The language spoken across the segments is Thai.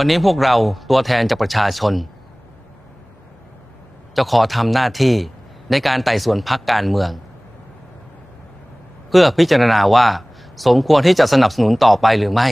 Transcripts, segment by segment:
วันนี้พวกเราตัวแทนจากประชาชน จะขอทำหน้าที่ในการไต่สวนพักการเมือง เพื่อพิจารณาว่าสมควรที่จะสนับสนุนต่อไปหรือไม่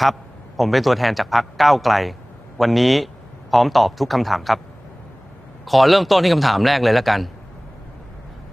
ครับผมเป็นตัวแทนจากพักก้าวไกล วันนี้พร้อมตอบทุกคำถามครับ ขอเริ่มต้นที่คำถามแรกเลยแล้วกัน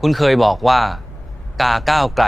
คุณเคยบอกว่า กาก้าวไกล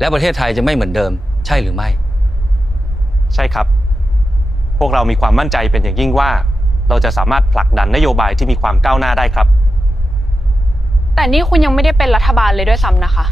และประเทศไทยจะไม่เหมือนเดิม ใช่หรือไม่ ใช่ครับ พวกเรามีความมั่นใจเป็นอย่างยิ่งว่า เราจะสามารถผลักดันนโยบายที่มีความก้าวหน้าได้ครับ แต่นี่คุณยังไม่ได้เป็นรัฐบาลเลยด้วยซ้ำนะคะ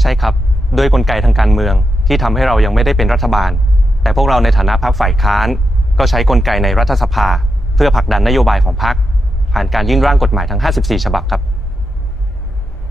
ใช่ครับ ด้วยกลไกทางการเมืองที่ทำให้เรายังไม่ได้เป็นรัฐบาล แต่พวกเราในฐานะพรรคฝ่ายค้าน ก็ใช้กลไกในรัฐสภา เพื่อผลักดันนโยบายของพรรคผ่านการยื่นร่างกฎหมายทั้ง 54 ฉบับครับ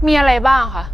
มีอะไรบ้างคะ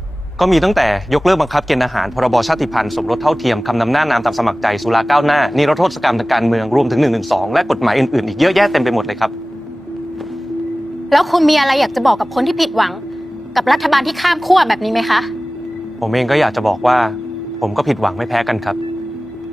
ก็มีตั้งแต่ยกเลิกบังคับเกณฑ์อาหาร พรบชาติพันธุ์สมรสเท่าเทียมคำนำหน้านามตามสมัครใจสุราก้าวหน้านิรโทษกรรมทางการเมืองรวมถึง112และกฎหมายอื่นๆ อีกเยอะแยะเต็มไปหมดเลยครับ แล้วคุณมีอะไรอยากจะบอกกับคนที่ผิดหวัง กับรัฐบาลที่ข้ามขั้วแบบนี้ไหมคะ ผมเองก็อยากจะบอกว่า ผมก็ผิดหวังไม่แพ้กันครับ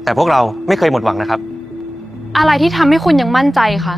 แต่พวกเราไม่เคยหมดหวังนะครับ อะไรที่ทำให้คุณยังมั่นใจคะ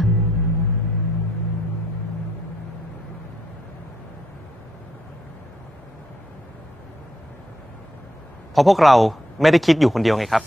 เพราะพวกเราไม่ได้คิดอยู่คนเดียวไงครับ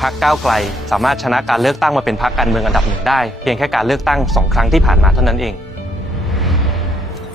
พักก้าวไกลสามารถชนะการเลือกตั้งมาเป็นพักการเมืองอันดับหนึ่งได้ เพียงแค่การเลือกตั้งสองครั้งที่ผ่านมาเท่านั้นเอง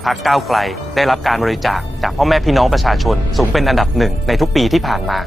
พักก้าวไกลได้รับการบริจาคจากพ่อแม่พี่น้องประชาชนสูงเป็นอันดับหนึ่งในทุกปีที่ผ่านมา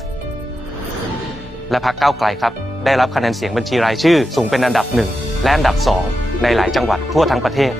และพักก้าวไกลครับ ได้รับคะแนนเสียงบัญชีรายชื่อ สูงเป็นอันดับหนึ่งและอันดับสองในหลายจังหวัดทั่วทั้งประเทศ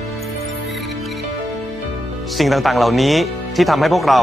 สิ่งต่างๆเหล่านี้ที่ทำให้พวกเรา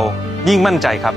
ยิ่งมั่นใจครับ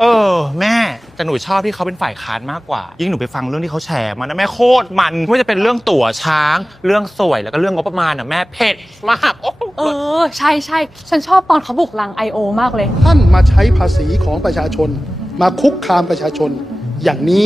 เออ แม่แต่หนูชอบที่เขาเป็นฝ่ายค้านมากกว่า ยิ่งหนูไปฟังเรื่องที่เขาแชร์มานะแม่โคตรมันไม่ว่าจะเป็นเรื่องตั๋วช้าง เรื่องสวยแล้วก็เรื่องงบประมาณอะแม่เผ็ดมากโอ้โหเออ ใช่ใช่ฉันชอบตอนเขาบุกลัง I.O. มากเลย ท่านมาใช้ภาษีของประชาชน มาคุกคามประชาชน อย่างนี้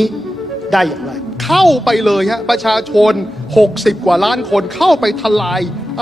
ได้อย่างไร เข้าไปเลยฮะประชาชน 60 กว่าล้านคนเข้าไปทลาย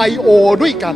I.O. ด้วยกัน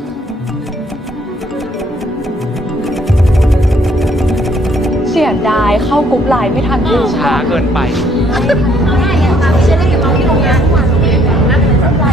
สียดายเข้ากรุ๊ปไลน์ไม่ทันดูช้าเกินไป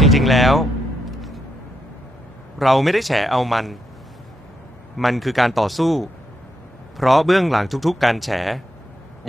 จริงๆแล้ว เราไม่ได้แฉเอามัน มันคือการต่อสู้ เพราะเบื้องหลังทุกๆ การแฉ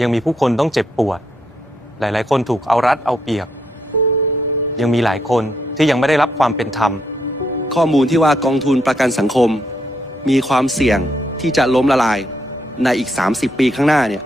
ยังมีผู้คนต้องเจ็บปวด หลายๆ คนถูกเอารัดเอาเปรียบ ยังมีหลายคนที่ยังไม่ได้รับความเป็นธรรม ข้อมูลที่ว่ากองทุนประกันสังคม มีความเสี่ยงที่จะล้มละลาย ในอีก 30 ปีข้างหน้าเนี่ย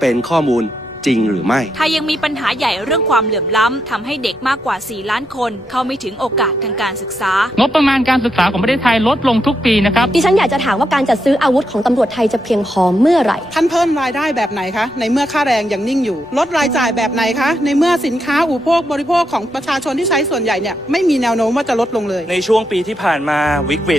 เป็นข้อมูลจริงหรือไม่ไทยยังมีปัญหาใหญ่เรื่องความเหลื่อมล้ำทำให้เด็กมากกว่า 4 ล้านคน เข้าไม่ถึงโอกาสทางการศึกษา งบประมาณการศึกษาของประเทศไทยลดลงทุกปีนะครับ ดิฉันอยากจะถามว่าการจัดซื้ออาวุธของตำรวจไทยจะเพียงพอเมื่อไหร่ ท่านเพิ่มรายได้แบบไหนคะ ในเมื่อค่าแรงยังนิ่งอยู่ ลดรายจ่ายแบบไหนคะ ในเมื่อสินค้าอุปโภคบริโภคของประชาชนที่ใช้ส่วนใหญ่เนี่ยไม่มีแนวโน้มว่าจะลดลงเลย ในช่วงปีที่ผ่านมาวิกฤ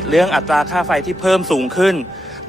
ตเรื่องอัตราค่าไฟที่เพิ่มสูงขึ้น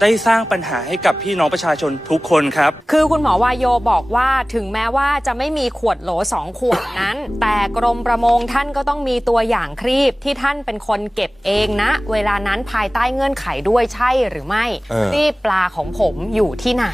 ได้สร้างปัญหาให้กับพี่น้องประชาชนทุกคนครับ คือคุณหมอวายโยบอกว่าถึงแม้ว่าจะไม่มีขวดโหลสองขวดนั้น แต่กรมประมงท่านก็ต้องมีตัวอย่างครีบที่ท่านเป็นคนเก็บเองนะ เวลานั้นภายใต้เงื่อนไขด้วยใช่หรือไม่เออครีบปลาของผมอยู่ที่ไหน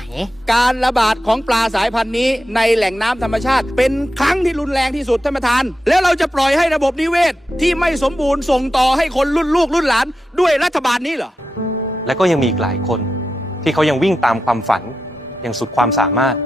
การระบาดของปลาสายพันธุ์นี้ในแหล่งน้ำธรรมชาติ เป็นครั้งที่รุนแรงที่สุดท่านประธาน แล้วเราจะปล่อยให้ระบบนิเวศที่ไม่สมบูรณ์ส่งต่อให้คนรุ่นลูกรุ่นหลานด้วยรัฐบาลนี้เหรอ และก็ยังมีอีกหลายคน ที่เขายังวิ่งตามความฝันอย่างสุดความสามารถ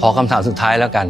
ขอคำถามสุดท้ายแล้วกัน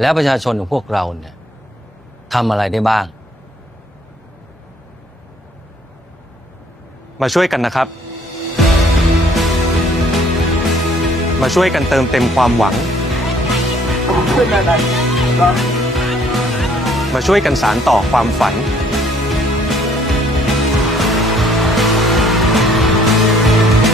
แล้วประชาชนของพวกเราเนี่ยทำอะไรได้บ้าง มาช่วยกันนะครับ มาช่วยกันเติมเต็มความหวัง มาช่วยกันสารต่อความฝัน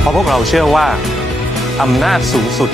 เพราะพวกเราเชื่อว่าอำนาจสูงสุด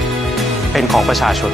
เป็นของประชาชน